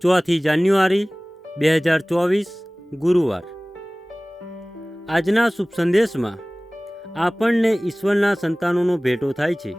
ચોથી જાન્યુઆરી બે હજાર ચોવીસ ગુરુવાર. આજના શુભ સંદેશમાં આપણને ઈશ્વરના સંતાનોનો ભેટો થાય છે.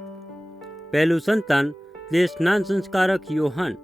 પહેલું સંતાન તે સ્નાન સંસ્કારક યોહાન.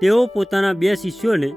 તેઓ પોતાના બે શિષ્યોને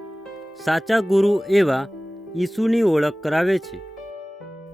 સાચા ગુરુ એવા ઈસુની ઓળખ કરાવે છે.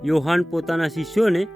યોહાન પોતાના શિષ્યોને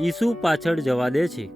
ઈસુ પાછળ જવા દે છે.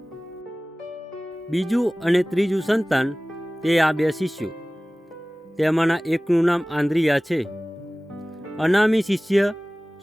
બીજું અને ત્રીજું સંતાન તે આ બે શિષ્યો. તેમાંના એકનું નામ આંદ્રિયા છે. અનામી શિષ્ય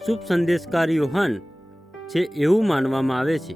શુભ સંદેશકાર યોહાન છે એવું માનવામાં આવે છે.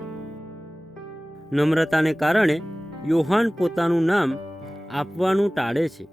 નમ્રતાને કારણે યોહાન પોતાનું નામ આપવાનું ટાળે છે.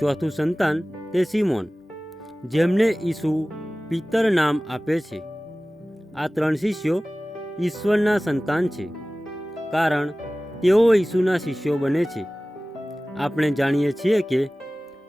ચોથું સંતાન તે સિમોન, જેમને ઈસુ પિતર નામ આપે છે. આ ત્રણ શિષ્યો ઈશ્વરના સંતાન છે, કારણ તેઓ ઈસુના શિષ્યો બને છે. આપણે જાણીએ છીએ કે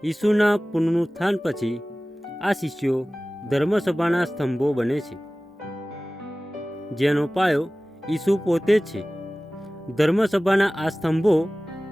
ઈસુના પુનરુત્થાન પછી આ શિષ્યો ધર્મસભાના સ્તંભો બને છે. જેનો પાયો ઈસુ પોતે જ છે. ધર્મસભાના આ સ્તંભો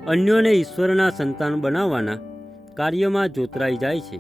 અન્યોને ઈશ્વરના સંતાન બનાવવાના કાર્યમાં જોતરાઈ જાય છે.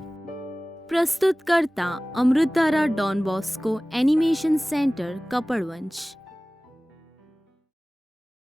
પ્રસ્તુત કરતા અમૃતારા Don Bosco animation center, Kapadvanj.